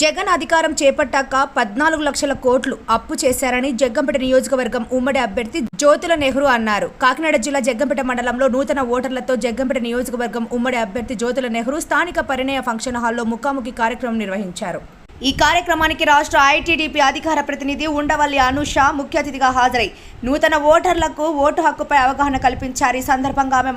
జగన్ అధికారం చేపట్టాక పద్నాలుగు లక్షల కోట్లు అప్పు చేశారని జగ్గంపేట నియోజకవర్గం ఉమ్మడి అభ్యర్థి జ్యోతుల నెహ్రూ అన్నారు. కాకినాడ జిల్లా జగ్గంపేట మండలంలో నూతన ఓటర్లతో జగ్గంపేట నియోజకవర్గం ఉమ్మడి అభ్యర్థి జ్యోతుల నెహ్రూ స్థానిక పరిణయ ఫంక్షన్ హాల్లో ముఖాముఖి కార్యక్రమం నిర్వహించారు. ఈ కార్యక్రమానికి రాష్ట్ర ఐటీడీపీ అధికార ప్రతినిధి ఉండవల్లి అనుష ముఖ్య అతిథిగా హాజరై నూతన ఓటర్లకు ఓటు హక్కుపై అవగాహన కల్పించారు. ఈ సందర్భంగా ఆమె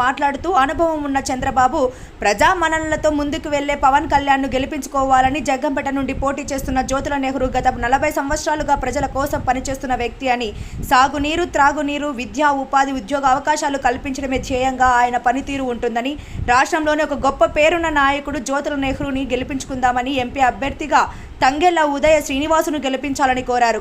మాట్లాడుతూ అనుభవం ఉన్న చంద్రబాబు ప్రజామనలతో ముందుకు వెళ్ళే పవన్ కళ్యాణ్ను గెలిపించుకోవాలని జగ్గంపేట నుండి పోటీ చేస్తున్న జ్యోతుల నెహ్రూ గత నలభై సంవత్సరాలుగా ప్రజల కోసం పనిచేస్తున్న వ్యక్తి అని సాగునీరు త్రాగునీరు విద్యా ఉపాధి ఉద్యోగ అవకాశాలు కల్పించడమే ధ్యేయంగా ఆయన పనితీరు ఉంటుందని రాష్ట్రంలోనే ఒక గొప్ప పేరున్న నాయకుడు జ్యోతుల నెహ్రూని గెలిపించుకుందామని ఎంపీ అభ్యర్థిగా తంగెళ్ళ ఉదయ శ్రీనివాసును గెలిపించాలని కోరారు.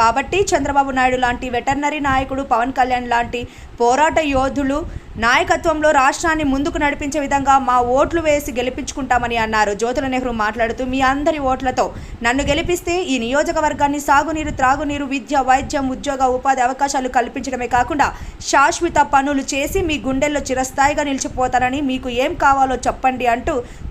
కాబట్టి చంద్రబాబు నాయుడు లాంటి వెటర్నరీ నాయకుడు పవన్ కళ్యాణ్ లాంటి పోరాట యోధులు నాయకత్వంలో రాష్ట్రాన్ని ముందుకు నడిపించే విధంగా మా ఓట్లు వేసి గెలిపించుకుంటామని అన్నారు. జ్యోతుల నెహ్రూ మాట్లాడుతూ మీ అందరి ఓట్లతో నన్ను గెలిపిస్తే ఈ నియోజకవర్గాన్ని సాగునీరు త్రాగునీరు విద్య వైద్యం ఉద్యోగ ఉపాధి అవకాశాలు కల్పించడమే కాకుండా శాశ్వత పనులు చేసి మీ గుండెల్లో చిరస్థాయిగా నిలిచిపోతానని మీకు ఏం కావాలో చెప్పండి అంటూ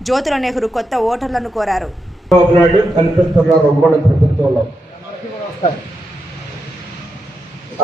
జ్యోతుల నెహ్రూ కొత్త ఓటర్లను కోరారు. చంద్రబాబు నాయుడు కనిపిస్తున్నారు ఉమ్మడి ప్రభుత్వంలో.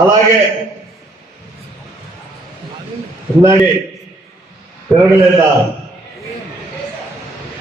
అలాగే ఇందాకే తిరగలేదా?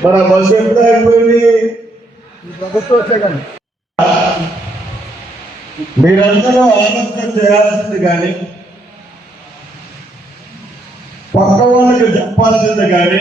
మన బస్సు ఎప్పుడు అయిపోయింది ప్రభుత్వం వచ్చే మీరందరూ ఆలోచన చేయాల్సింది కానీ పక్క వాళ్ళకి చెప్పాల్సింది కానీ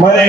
మరి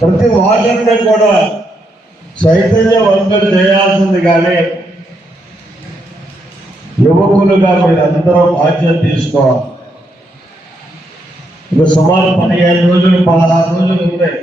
ప్రతి వాటర్ని కూడా చైతన్యవంతం చేయాల్సింది కానీ యువకులుగా మీరందరూ బాధ్యత తీసుకోవాలి. ఇక సుమారు పదిహేను రోజులు పదహారు రోజులు ఉంటాయి.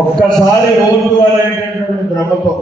ఒక్కసారి ఓటు అనేటటువంటి భ్రమతో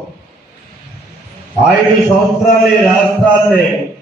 ఐదు సంవత్సరాలు ఈ రాష్ట్రాన్ని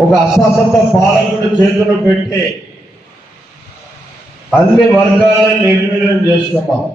ఒక అసంత పాలకుడు చేతులు పెట్టి అన్ని వర్గాలను నిర్వీర్యం చేసుకున్నాం.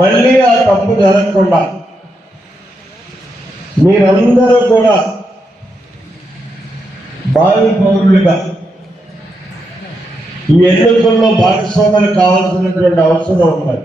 మళ్ళీ ఆ తప్పు జరగకుండా మీరందరూ కూడా భావి పౌరులుగా ఈ ఎన్నికల్లో భాగస్వాములు కావాల్సినటువంటి అవసరం ఉన్నది.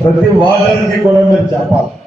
ప్రతి వార్డర్కి కూడా మీరు చెప్పాలి.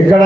ఇక్కడ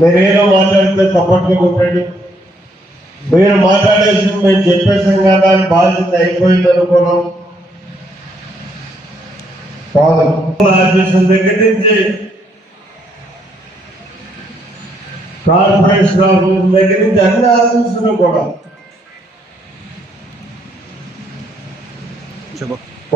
నేనేదో మాట్లాడితే తప్పట్లు కొట్టాడు. మీరు మాట్లాడేసి మేము చెప్పేసాం కదా అని బాధ్యత అయిపోయింది అనుకున్నాం కాదు. ఆఫీసుల దగ్గర నుంచి కార్పొరేషన్ ఆఫీసుల దగ్గర నుంచి అన్ని ఆఫీసులు కూడా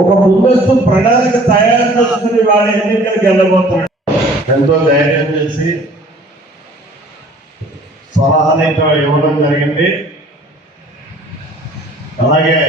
ఒక ముందస్తు ప్రణాళిక తయారు చేసుకుని వాళ్ళ ఎన్నికలకు వెళ్ళబోతున్నాడు. ఎంతో ధైర్యం చేసి సలహాలైతే ఇవ్వడం జరిగింది. అలాగే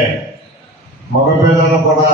మగపిల్లలు కూడా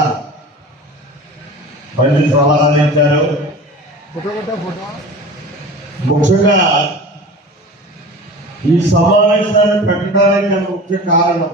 మంచి సలహాలు ఇచ్చారు. ముఖ్యంగా ఈ సమావేశాన్ని పెట్టడానికి ముఖ్య కారణం.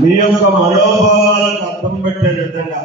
మీ యొక్క మనోభావాలకు అర్థం పెట్టే విధంగా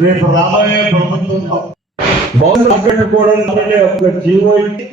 రేపు రాబోయే ప్రభుత్వంలో డాక్యుమెంట్ కూడా ఒక జీవో ఇచ్చి,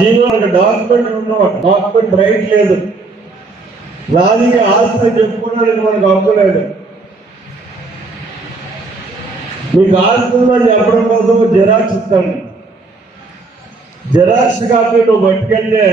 జీవో డాక్యుమెంట్ ఉన్నవాడు డాక్యుమెంట్ రైట్ లేదు. రాజకీయ ఆస్తి చెప్పుకోవడానికి మనకు హక్కు మీకు ఆస్తి ఉందని చెప్పడం కోసం జిరాక్స్ ఇస్తాను. జిరాక్స్ కాపీ నువ్వు పట్టుకెళ్తే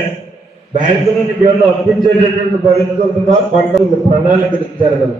బ్యాంకు నుండి కేవలం అప్పించేటటువంటి పరిస్థితులు ఉంటుందా పంటలు ప్రణాళికలు ఇచ్చారు కదా.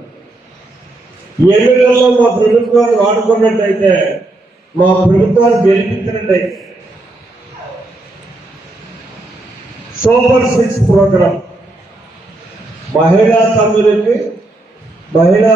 ఎన్నికల్లో మా ప్రభుత్వాన్ని వాడుకున్నట్టయితే మా ప్రభుత్వాన్ని గెలిపించినట్టయితే సూపర్ సిక్స్ ప్రోగ్రామ్ మహిళా తమ్ములకి మహిళా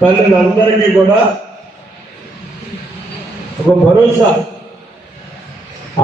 తల్లులందరికీ కూడా ఒక భరోసా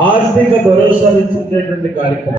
ఆర్థిక భరోసా ఇచ్చేటటువంటి కార్యక్రమం.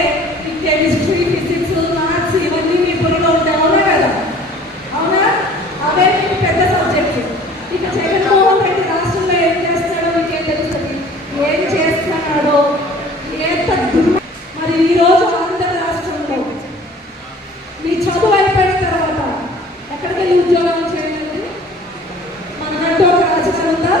తర్వాత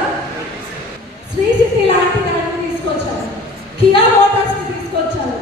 శ్రీ సిటీ లాంటి దాన్ని తీసుకొచ్చారు. కియా మోటార్స్ తీసుకొచ్చారు.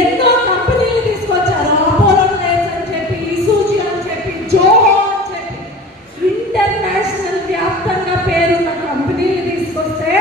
ఎన్నో కంపెనీలు తీసుకొచ్చారు. అపోలో లైన్స్ అని చెప్పి ఇసూజీ అని చెప్పి జోహో అని చెప్పి. ఇంటర్నేషనల్ వ్యాప్తంగా పేరున్న కంపెనీలు తీసుకొస్తే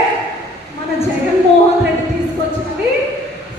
మన జగన్మోహన్ రెడ్డి తీసుకొచ్చినవి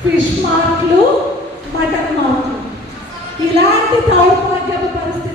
ఫిష్ మార్ట్లు మటన్ మార్ట్లు. ఇలాంటి దౌర్భాగ్యపు పరిస్థితి